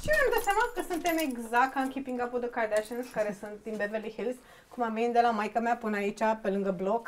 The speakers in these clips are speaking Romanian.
Și mi-am dat seama că suntem exact ca în Keeping Up with the Kardashians, care sunt din Beverly Hills, cum am venit de la maica mea până aici, pe lângă bloc,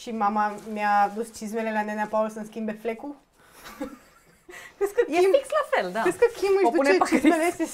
și mama mi-a dus cizmele la nenea Paul să-mi schimbe flecul. Crezi că E Kim, fix la fel, da. crezi că Kim O își pune duce pe Chris. cizmele să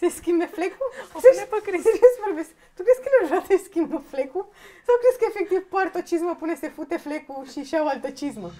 se schimbe flecul? O pune pe Chris. Serios vorbesc. Tu crezi că el își schimbă flecul? Sau crezi că efectiv poartă o cizmă, pune, se fute flecul și și-a o altă cizmă?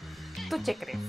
Tu ce crezi?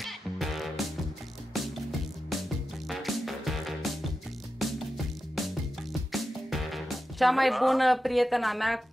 Cea mai bună prietena mea,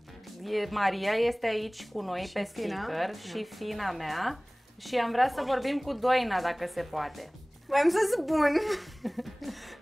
e Maria, este aici cu noi Și pe Fina. speaker și fina mea și am vrea să vorbim cu Doina dacă se poate. Voiam să spun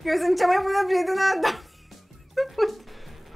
că eu sunt cea mai bună prietenă a Dani.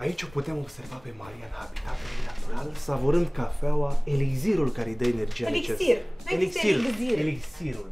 Aici o putem observa pe Maria în habitatul ei natural, savurând cafeaua, elixirul care îi dă energia Elixir. necesară. Nu există elixir. Elixirul.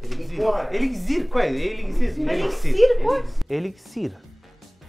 Elixir. Elixir, cu aia, elixir. Elixir, cu? Elixir.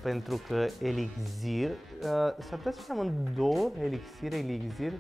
Pentru că elixir, uh, s-ar putea să spunem în două, elixir, elixir.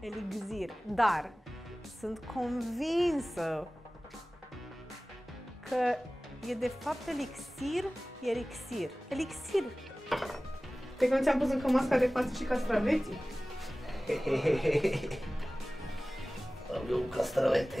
Elixir. Dar sunt convinsă că e de fapt elixir, e elixir. Elixir. Pe când ți-am pus încă masca de față și castraveții? Am eu un castravete.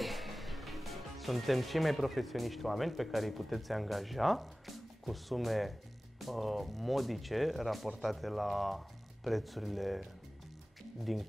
Suntem cei mai profesioniști oameni pe care îi puteți angaja cu sume uh, modice raportate la prețurile din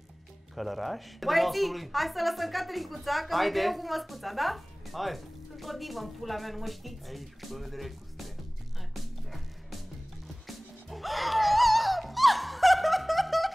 Călăraș. Băieții, hai să lăsăm Caterincuța, că nu Haide. eu cu măscuța, da? Hai! Sunt o divă în pula mea, nu mă știți? Aici, bă, drept cu stre.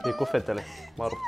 E cu fetele, mă rog.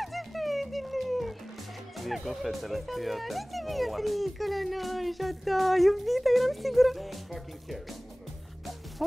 E cu fetele, fii atent. mă omoară. frică la nașa ta, iubita, eram sigură. Fugi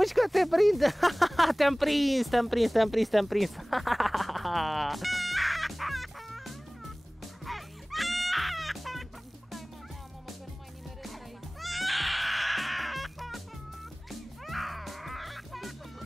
că te prind! te-am prins, te-am prins, te-am prins, te-am prins!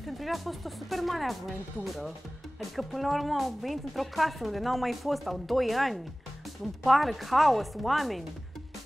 Pentru el a fost o super mare aventură. Adică până la urmă au venit într-o casă unde n-au mai fost, au 2 ani, un parc, haos, oameni.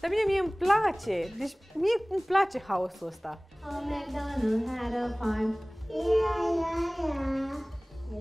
Dar bine, mie îmi place. Deci mie îmi place haosul ăsta. Old MacDonald had a farm. E-I-I-I.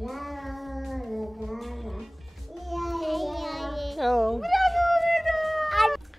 La-la-la-la-la. E-I-I-I.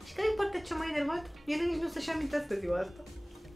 Și care e partea cea mai enervantă? El nici nu să-și amintească ziua asta.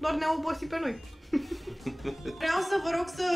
Doar ne-au obosit pe noi. Vreau să vă rog să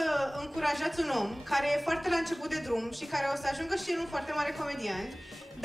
încurajați un om care e foarte la început de drum și care o să ajungă și el un foarte mare comedian,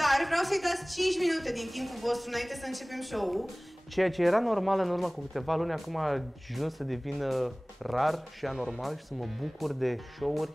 dar vreau să-i dați 5 minute din timpul vostru înainte să începem show-ul. Ceea ce era normal în urmă cu câteva luni, acum a ajuns să devină rar și anormal și să mă bucur de show-uri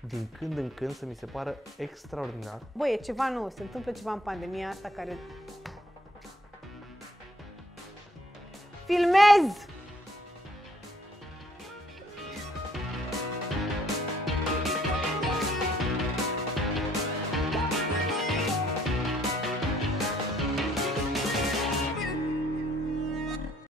din când în când, să mi se pară extraordinar. Băi, e ceva nou, se întâmplă ceva în pandemia asta care... Filmez!